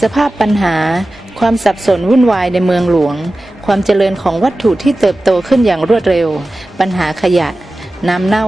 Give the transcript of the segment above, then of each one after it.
สภาพปัญหา ความสับสนวุ่นวายในเมืองหลวง ความเจริญของวัตถุที่เติบโตขึ้นอย่างรวดเร็ว ปัญหาขยะ น้ำเน่า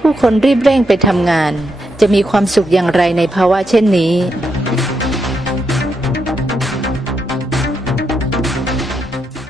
ผู้คนรีบเร่งไปทำงาน จะมีความสุขอย่างไรในภาวะเช่นนี้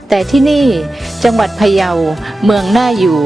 แต่ที่นี่จังหวัดพะเยา เมืองน่าอยู่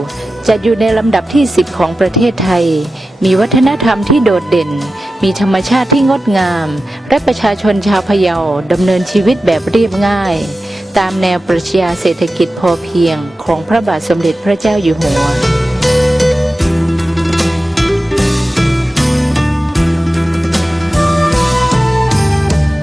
จะอยู่ในลำดับที่ 10 ของประเทศไทย มีวัฒนธรรมที่โดดเด่น มีธรรมชาติที่งดงาม และประชาชนชาวพะเยาดำเนินชีวิตแบบเรียบง่าย ตามแนวปรัชญาเศรษฐกิจพอเพียงของพระบาทสมเด็จพระเจ้าอยู่หัว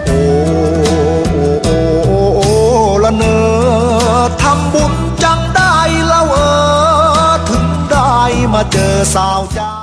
โอ้โอ้โอ้โอ้โอ้ละเนอทำบุญจังได้เล่าเออถึงได้มาเจอสาวเจ้า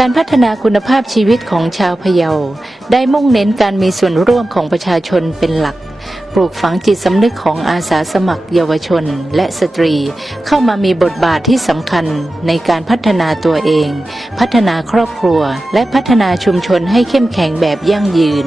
การพัฒนาคุณภาพชีวิตของชาวพะเยา ได้มุ่งเน้นการมีส่วนร่วมของประชาชนเป็นหลัก ปลูกฝังจิตสำนึกของอาสาสมัคร เยาวชน และสตรี เข้ามามีบทบาทที่สำคัญในการพัฒนาตัวเอง พัฒนาครอบครัว และพัฒนาชุมชนให้เข้มแข็งแบบยั่งยืน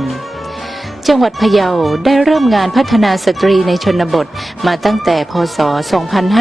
จังหวัดพะเยาได้เริ่มงานพัฒนาสตรีในชนบทมาตั้งแต่พศ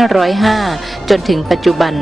2505 จนถึงปัจจุบัน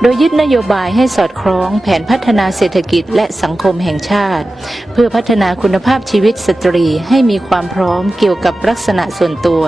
โดยยึดนโยบายให้สอดคล้องแผนพัฒนาเศรษฐกิจและสังคมแห่งชาติ เพื่อพัฒนาคุณภาพชีวิตสตรีให้มีความพร้อมเกี่ยวกับลักษณะส่วนตัว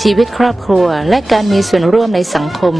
ชีวิตครอบครัวและการมีส่วนร่วมในสังคม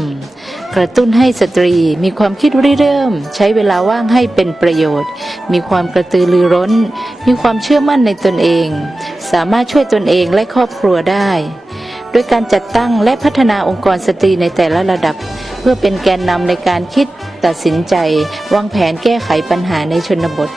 กระตุ้นให้สตรีมีความคิดริเริ่ม ใช้เวลาว่างให้เป็นประโยชน์ มีความกระตือรือร้น มีความเชื่อมั่นในตนเอง สามารถช่วยตนเองและครอบครัวได้ โดยการจัดตั้งและพัฒนาองค์กรสตรีในแต่ละระดับ เพื่อเป็นแกนนำในการคิดตัดสินใจ วางแผนแก้ไขปัญหาในชนบท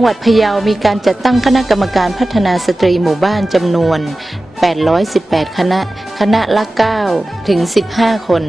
จังหวัดพะเยามีการจัดตั้งคณะกรรมการพัฒนาสตรีหมู่บ้านจำนวน 818 คณะ คณะละ 9 ถึง 15 คน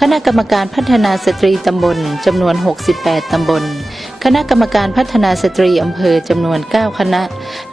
คณะกรรมการพัฒนาสตรีตำบลจำนวน 68 ตำบล คณะกรรมการพัฒนาสตรีอำเภอจำนวน 9 คณะ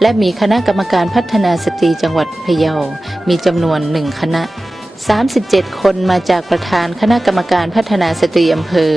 และมีคณะกรรมการพัฒนาสตรีจังหวัดพะเยา มีจำนวน 1 คณะ 37 คนมาจากประธานคณะกรรมการพัฒนาสตรีอำเภอ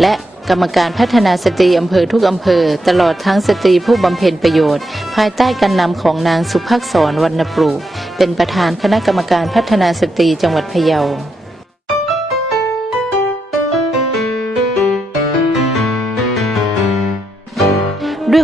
และ กรรมการพัฒนาสตรีอำเภอทุกอำเภอ ตลอดทั้งสตรีผู้บำเพ็ญประโยชน์ ภายใต้การนำของนางสุภักษรวรรณปลูก เป็นประธานคณะกรรมการพัฒนาสตรีจังหวัดพะเยา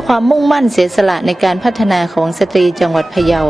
ความมุ่งมั่นเสียสละในการพัฒนาของสตรีจังหวัดพะเยา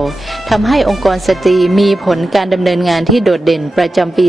ทำให้องค์กรสตรีมีผลการดำเนินงานที่โดดเด่นประจำปี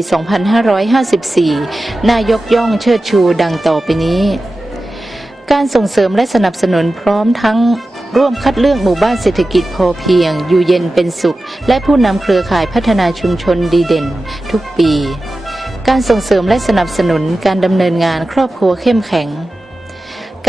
2554 น่ายกย่องเชิดชูดังต่อไปนี้ การส่งเสริมและสนับสนุนพร้อมทั้งร่วมคัดเลือกหมู่บ้านเศรษฐกิจพอเพียง อยู่เย็นเป็นสุข และผู้นำเครือข่ายพัฒนาชุมชนดีเด่น ทุกปี การส่งเสริมและสนับสนุนการดำเนินงานครอบครัวเข้มแข็ง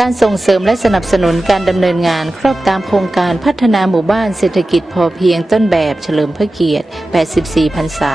การส่งเสริมและสนับสนุนการดำเนินงานครอบตามโครงการพัฒนาหมู่บ้านเศรษฐกิจพอเพียงต้นแบบเฉลิมพระเกียรติ 84 พรรษา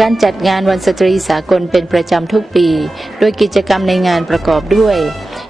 การจัดงานวันสตรีสากลเป็นประจำทุกปี โดยกิจกรรมในงานประกอบด้วย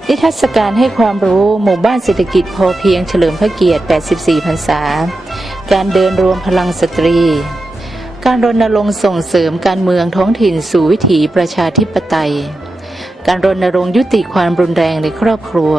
นิทรรศการให้ความรู้หมู่บ้านเศรษฐกิจพอเพียงเฉลิมพระเกียรติ 84 พรรษา การเดินรวมพลังสตรีการรณรงค์ส่งเสริมการเมืองท้องถิ่นสู่วิถีประชาธิปไตย การรณรงค์ยุติความรุนแรงในครอบครัว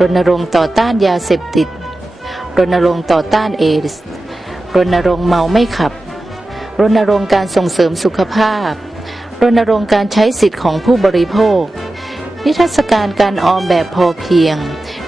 รณรงค์ต่อต้านยาเสพติด รณรงค์ต่อต้านเอส รณรงค์เมาไม่ขับ รณรงค์การส่งเสริมสุขภาพ รณรงค์การใช้สิทธิ์ของผู้บริโภค นิทรรศการการออมแบบพอเพียง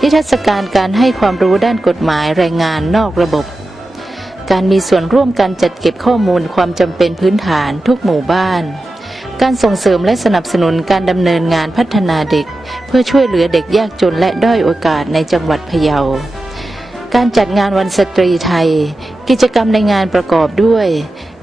นิทรรศการการให้ความรู้ด้านกฎหมายแรงงานนอกระบบการมีส่วนร่วมการจัดเก็บข้อมูลความจำเป็นพื้นฐานทุกหมู่บ้าน การส่งเสริมและสนับสนุนการดำเนินงานพัฒนาเด็ก เพื่อช่วยเหลือเด็กยากจนและด้อยโอกาสในจังหวัดพะเยา การจัดงานวันสตรีไทย กิจกรรมในงานประกอบด้วย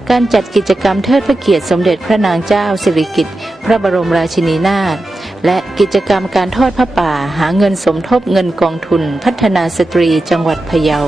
การจัดกิจกรรมเทิดพระเกียรติสมเด็จพระนางเจ้าสิริกิติ์พระบรมราชินีนาถและกิจกรรมการทอดพระป่าหาเงินสมทบเงินกองทุน พัฒนาสตรีจังหวัดพะเยา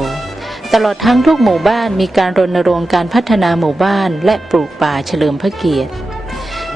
ตลอดทั้งทุกหมู่บ้านมีการรณรงค์การพัฒนาหมู่บ้าน และปลูกป่าเฉลิมพระเกียรติ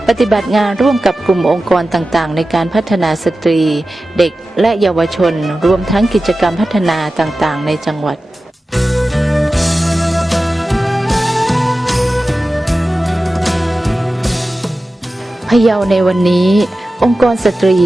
ปฏิบัติงานร่วมกับกลุ่มองค์กรต่างๆ ในการพัฒนาสตรี เด็กและเยาวชน รวมทั้งกิจกรรมพัฒนาต่างๆ ในจังหวัดพะเยาในวันนี้ องค์กรสตรี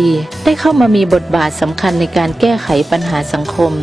ได้เข้ามามีบทบาทสำคัญในการแก้ไขปัญหาสังคม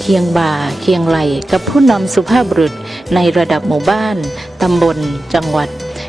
เคียงบ่าเคียงไหลกับผู้นำสุภาพบุรุษในระดับหมู่บ้าน ตำบล จังหวัด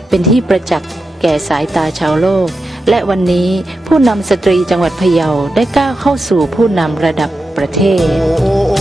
เป็นที่ประจักษ์ แก่สายตาชาวโลก และวันนี้ผู้นำสตรีจังหวัดพะเยาได้ก้าวเข้าสู่ผู้นำระดับประเทศ โอ้โอ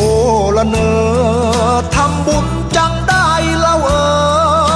ละเนอทำบุญจังได้ล้วเอ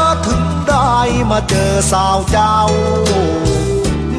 อถึงได้มาเจอสาวเจ้า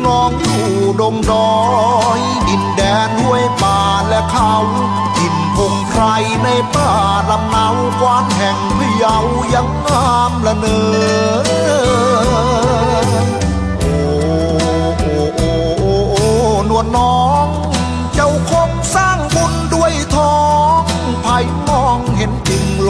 น้องอยู่ดงดอย ดินแดนห้วยป่าและเขาดินพงไพรในป่าลำเนากวานแห่งพะเยายังงามละเนอ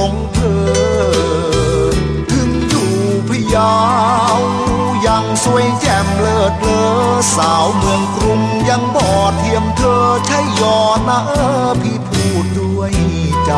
จึงเธอ ถึงอยู่พยาวยังสวยแจ่มเลิศเลอสาวเมืองกรุงยังบอดเทียมเธอใช่ยอนะพี่พูดด้วยใจ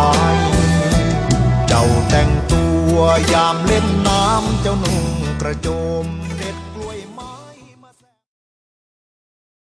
เจ้าแต่งตัวยามเล่นน้ำเจ้านุ่งกระโจม